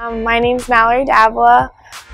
Um, my name is Mallory Davila.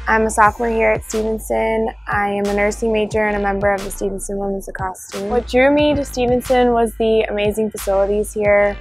I'm a sophomore here at Stevenson. I am a nursing major and a member of the Stevenson Women's Lacrosse team. What drew me to Stevenson was the amazing facilities here.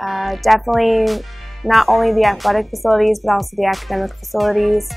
Uh, definitely not only the athletic facilities but also the academic facilities.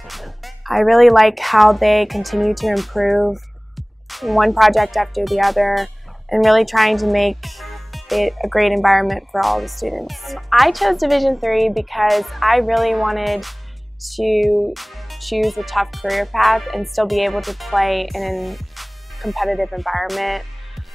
I really like how they continue to improve one project after the other and really trying to make it a great environment for all the students. I chose Division Three because I really wanted to choose a tough career path and still be able to play in a competitive environment.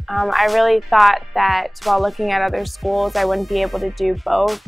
Um, I really thought that while looking at other schools, I wouldn't be able to do both.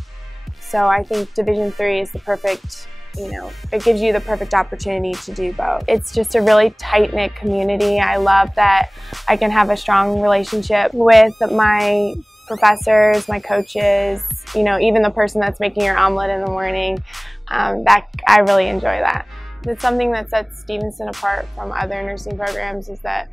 So I think Division Three is the perfect you know, it gives you the perfect opportunity to do both. It's just a really tight-knit community. I love that I can have a strong relationship with my professors, my coaches, you know, even the person that's making your omelet in the morning. Um, that I really enjoy that. It's something that sets Stevenson apart from other nursing programs is that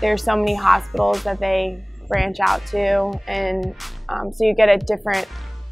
there's so many hospitals that they branch out to, and um, so you get a different,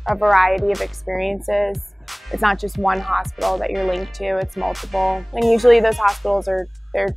a variety of experiences. It's not just one hospital that you're linked to; it's multiple, and usually those hospitals are they're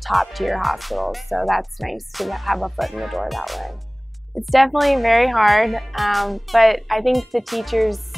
top tier hospitals, so that's nice to have a foot in the door that way. It's definitely very hard, um, but I think the teachers,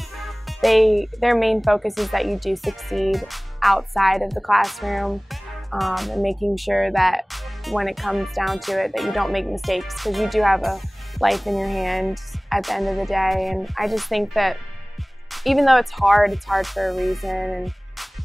they their main focus is that you do succeed outside of the classroom um, and making sure that when it comes down to it that you don't make mistakes because you do have a life in your hand at the end of the day. And I just think that even though it's hard, it's hard for a reason and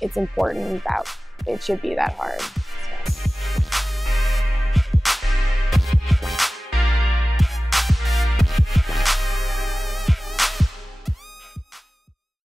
it's important that it should be that hard.